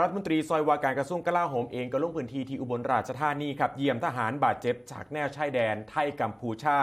รัฐมนตรีซอยวาการกระทรวงกลาโหมเองก็ลงพื้นที่ที่อุบลราชธานีครับเยี่ยมทหารบาดเจ็บจากแนวชายแดนไทยกัมพูชา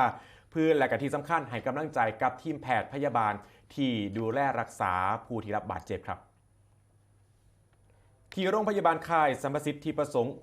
เพื่อและกที่สำคัญให้กำลังใจกับทีมแพทย์พยาบาลที่ดูแลรักษาผู้ที่รับบาดเจ็บครับ ที่โรงพยาบาลค่ายสัมประสิทธิประสงค์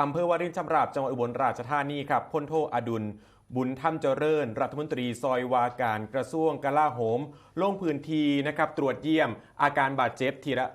อำเภอวารินชำราบจังหวัดอุบลราชธานีครับพลโทอดุลบุญธรรมเจริญ รัฐมนตรีซอยวาการกระทรวงกลาโหม ลงพื้นที่นะครับตรวจเยี่ยมอาการบาดเจ็บทีละ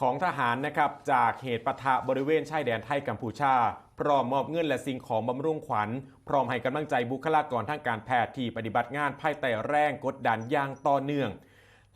ของทหารนะครับจากเหตุปะทะบริเวณชายแดนไทยกัมพูชา พร้อมมอบเงินและสิ่งของบำรุงขวัญ พร้อมให้กำลังใจบุคลากรทางการแพทย์ที่ปฏิบัติงานภายใต้แรงกดดันอย่างต่อเนื่อง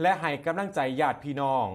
และให้กำลังใจญาติพี่น้อง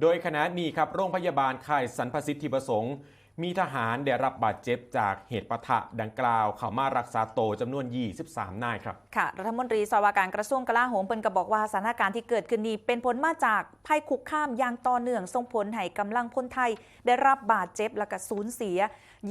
โดยขณะนี้ครับโรงพยาบาลค่ายสันพสิทธิประสงค์ มีทหารได้รับบาดเจ็บจากเหตุปะทะดังกล่าว เข้ามารักษาโตจำนวน 23 นายครับ ค่ะ รัฐมนตรีสวาการกระทรวงกลาโหมเปิ้นก็บอกว่าสถานการณ์ที่เกิดขึ้นนี้เป็นผลมาจากภัยคุกข้ามอย่างต่อเนื่องส่งผลให้กำลังพลไทย ได้รับบาดเจ็บและก็สูญเสีย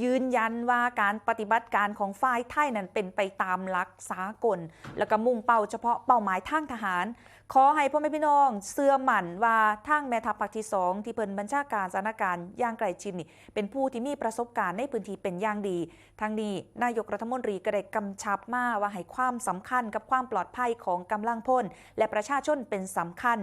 ยืนยันว่าการปฏิบัติการของฝ่ายไทยนั้นเป็นไปตามหลักสากล แล้วก็มุ่งเป้าเฉพาะเป้าหมายทางทหาร ขอให้พ่อแม่พี่น้องเสื่อมั่นว่าทางแม่ทัพภาคที่สองที่เพิ่นบัญชาการสถานการณ์อย่างใกล้ชิดนี่เป็นผู้ที่มีประสบการณ์ในพื้นที่เป็นอย่างดีทางนี้นายกรัฐมนตรีก็ได้กำชับมาว่าให้ความสำคัญกับความปลอดภัยของกำลังพลและประชาชนเป็นสำคัญ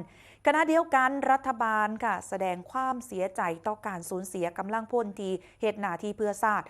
ขณะเดียวกันรัฐบาลค่ะแสดงความเสียใจต่อการสูญเสียกำลังพลที่เหตุหนาที่เพื่อชาติ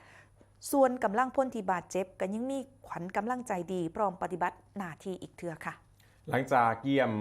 ส่วนกำลังพลที่บาดเจ็บก็ยังมีขวัญกำลังใจดี พร้อมปฏิบัติหน้าที่อีกเทือค่ะ หลังจากเยี่ยม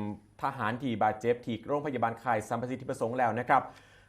ทหารที่บาดเจ็บที่โรงพยาบาลค่ายสัมประสิทธิประสงค์แล้วนะครับ